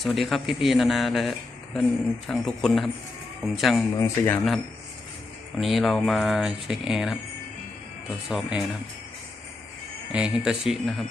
สวัสดีครับพี่พีนานาและเพื่อนช่างทุกคนนะครับ ผมช่างเมืองสยามนะครับ วันนี้เรามาเช็คแอร์นะครับตรวจสอบแอร์นะครับแอร์ฮิตาชินะครับ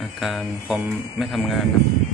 อาการคอมไม่ทำงานนะครับ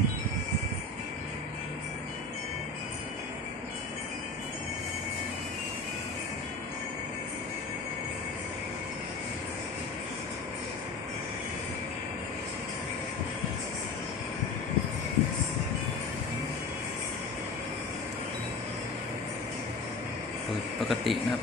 เปิดปกตินะครับ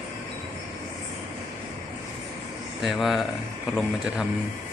แต่ว่าพัดลมมันจะท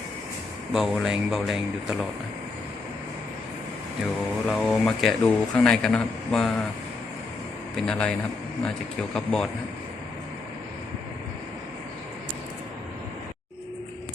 ำเบาแรงเบาแรงอยู่ตลอดนะเดี๋ยวเรามาแกะดูข้างในกันนะครับว่าเป็นอะไรนะครับ น่าจะเกี่ยวกับบอร์ดนะครับ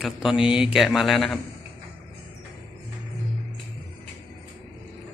ครับตอนนี้แกะมาแล้วนะครับ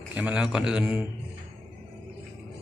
แกะมาแล้วก่อนอื่น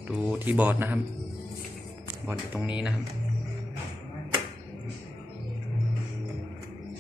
ดูที่บอร์ดนะครับ บอดอยู่ตรงนี้นะครับ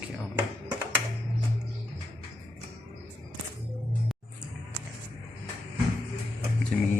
เคออกจะมี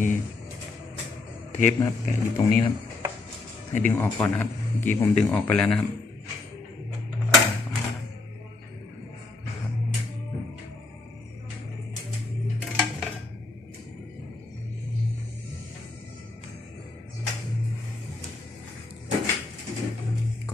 เทปนะครับแปะอยู่ตรงนี้นะครับ ให้ดึงออกก่อนนะครับ เมื่อกี้ผมดึงออกไปแล้วนะครับ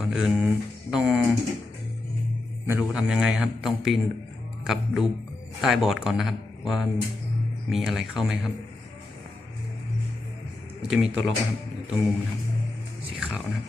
ก่อนอื่นต้อง ไม่รู้ทำยังไงครับ ต้องปีนกับดูใต้บอร์ดก่อนนะครับ ว่ามีอะไรเข้าไหมครับ มันจะมีตัวล็อกนะครับอยู่ตรงมุมนะครับ สีขาวนะครับ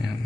นะครับ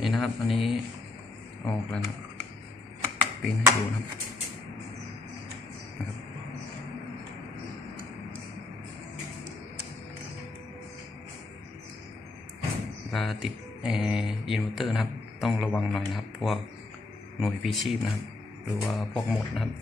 นี่นะครับอันนี้ออกแล้วนะปีนให้ดูนะครับ ลาติดแอร์อินเวอร์เตอร์นะครับ ต้องระวังหน่อยนะครับ พวกหน่วยพีชีพนะครับ หรือว่าพวกหมดนะครับ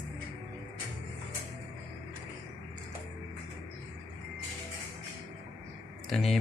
ตอนนี้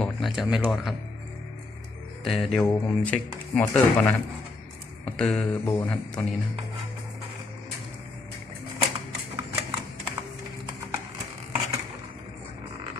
บอร์ดน่าจะไม่รอดครับ แต่เดี๋ยวผมเช็คมอเตอร์ก่อนนะครับ มอเตอร์โบนะครับตัวนี้นะ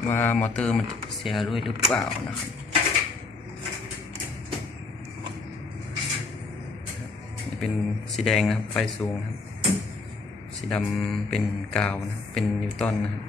ว่ามอเตอร์มันเสียด้วยหรือเปล่านะครับ เป็นสีแดงนะครับ ไฟสูงครับ สีดำเป็นกาวนะเป็นนิวตันนะครับ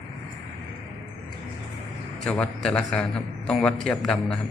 จะวัดแต่ละคานครับ ต้องวัดเทียบดำนะครับ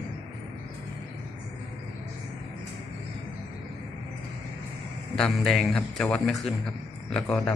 ดำแดงครับ จะวัดไม่ขึ้นครับ แล้วก็ด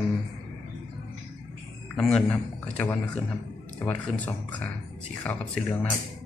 ำน้ำเงินนะครับ ก็จะวัดไม่ขึ้นครับ จะวัดขึ้นสองขาสีขาวกับสีเหลืองนะครับ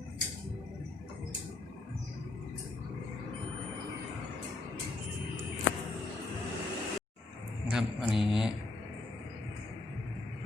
ครับ อันนี้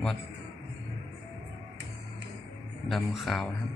วัดดำขาวนะครับ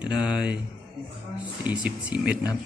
จะได้ 44 เมตรนะครับ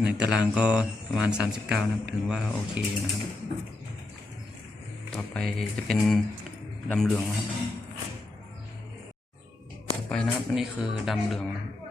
หนึ่งตารางก็ประมาณ 39 นะครับถึงว่าโอเคอยู่นะครับ ต่อไปจะเป็นดำเหลืองนะครับ ต่อไปนะครับ อันนี้คือดำเหลืองนะครับ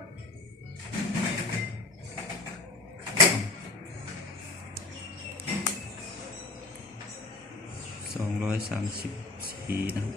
สองร้อยสามสิบสี่นะครับ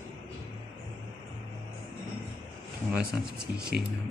สองร้อยสามสิบสี่เคนะครับ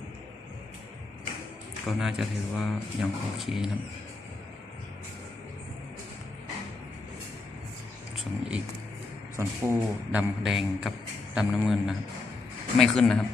ก็น่าจะถือว่ายังโอเคนะครับส่วนอีก ส่วนผู้ดำแดงกับดำน้ำเงินนะครับ ไม่ขึ้นนะครับ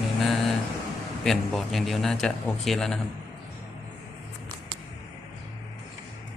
นี่น่า เปลี่ยนบอร์ดอย่างเดียวน่าจะโอเคแล้วนะครับ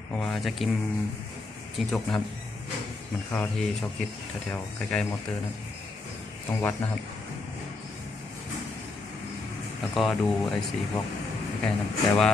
เพราะว่าจะกิมจิงจกนะครับ มันเข้าที่ช็อคกิตแถวๆใกล้ๆมอเตอร์นะต้องวัดนะครับ แล้วก็ดูไอซีพวกใกล้ๆนะแต่ว่า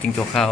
จิงจกเข้า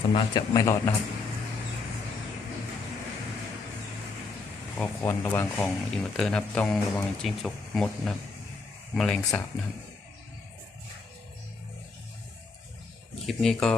ส่วนมากจะไม่รอดนะครับขอควรระวังของอินเวอร์เตอร์นะครับ ต้องระวังจิงจกหมดนะครับแมลงสาบนะครับ คลิปนี้ก็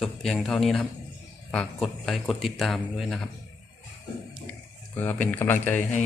จบเพียงเท่านี้นะครับ ฝากกดไลค์กดติดตามด้วยนะครับ เพื่อเป็นกำลังใจให้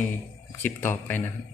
คลิปต่อไปนะครับ